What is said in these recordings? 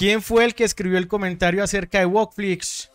¿Quién fue el que escribió el comentario acerca de Walkflix?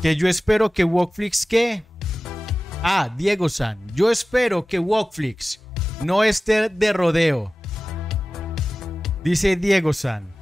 Que yo espero que Walkflix qué? Ah, Diego San. Yo espero que Walkflix no esté de rodeo. Dice Diego San.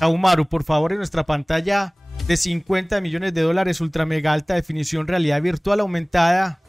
Aumaru, por favor, en nuestra pantalla de 50 millones de dólares, ultra mega alta definición, realidad virtual aumentada.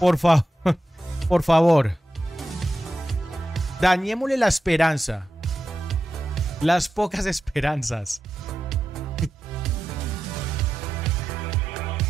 Por favor, por favor. Dañémosle la esperanza. Las pocas esperanzas.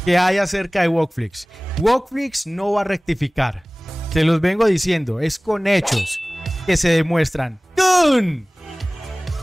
que hay acerca de Walkflix. Walkflix no va a rectificar. Se los vengo diciendo, es con hechos que se demuestran. ¡Tun!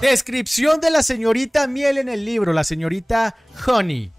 Descripción de la señorita Miel en el libro, la señorita Honey,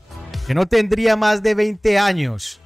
que no tendría más de 20 años.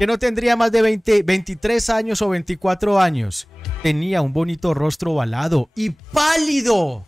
Que no tendría más de 20, 23 años o 24 años. Tenía un bonito rostro ovalado y pálido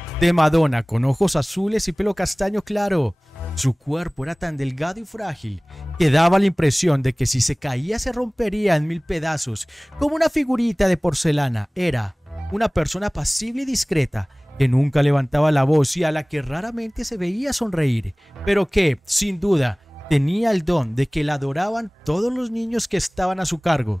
de Madonna, con ojos azules y pelo castaño claro. Su cuerpo era tan delgado y frágil que daba la impresión de que si se caía se rompería en mil pedazos, como una figurita de porcelana. Era una persona pasible y discreta, que nunca levantaba la voz y a la que raramente se veía sonreír, pero que, sin duda, tenía el don de que la adoraban todos los niños que estaban a su cargo.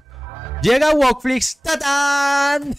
Llega Walkflix, ¡tatán!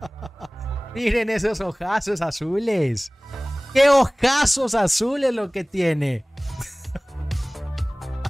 Miren esos ojazos azules. ¡Qué ojazos azules lo que tiene!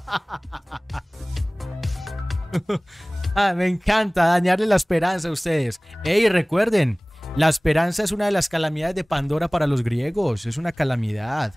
ah, me encanta dañarle la esperanza a ustedes. ¡Ey, recuerden! La esperanza es una de las calamidades de Pandora para los griegos. Es una calamidad.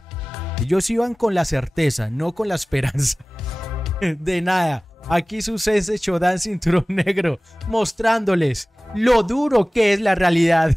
Ellos iban con la certeza, no con la esperanza. De nada. Aquí sucede Chodan Cinturón Negro, mostrándoles lo duro que es la realidad.